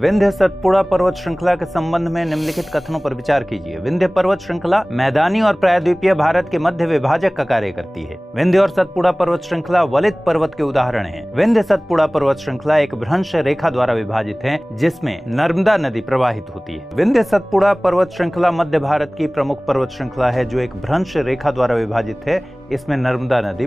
विंध्य सतपुड़ा पर्वत श्रृंखला के संबंध में निम्नलिखित कथनों पर विचार कीजिए। विंध्य पर्वत श्रृंखला मैदानी और प्रायद्वीपीय भारत के मध्य विभाजक का कार्य करती है। विंध्य और सतपुड़ा पर्वत श्रृंखला वलित पर्वत के उदाहरण है। विंध्य सतपुड़ा पर्वत श्रृंखला एक भ्रंश रेखा द्वारा विभाजित है, जिसमें नर्मदा नदी प्रवाहित होती है। विंध्य सतपुड़ा पर्वत श्रृंखला मध्य भारत की प्रमुख पर्वत श्रृंखला है, जो एक भ्रंश रेखा द्वारा विभाजित है इसमें नर्मदा नदी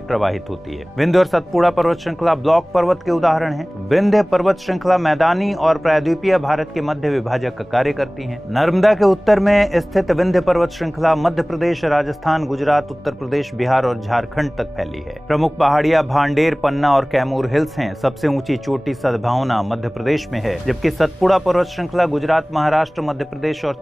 प्रवाहित होती है। विंध्य और सतपुड़ा पर्वत श्रृंखला ब्लॉक पर्वत के उदाहरण है। विंध्य पर्वत श्रृंखला मैदानी और प्रायद्वीपीय भारत के मध्य विभाजक का कार्य करती है। नर्मदा के उत्तर में स्थित विंध्य पर्वत श्रृंखला मध्य प्रदेश, राजस्थान, गुजरात, उत्तर प्रदेश, बिहार और झारखंड तक फैली है। प्रमुख पहाड़ियाँ भांडेर, पन्ना और कैमूर हिल्स हैं। सबसे ऊँची चोटी सदभावना मध्य प्रदेश में है, जबकि सतपुड़ा पर्वत श्रृंखला गुजरात, महाराष्ट्र, मध्य प्रदेश और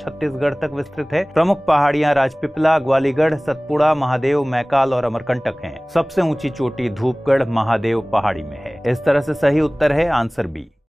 छत्तीसगढ़ तक विस्तृत है। प्रमुख पहाड़ियाँ राजपिपला, ग्वालीगढ़, सतपुड़ा, महादेव, मैकाल और अमरकंटक हैं। सबसे ऊँची चोटी धूपगढ़ महादेव पहाड़ी में है। इस तरह से सही उत्तर है आंसर बी।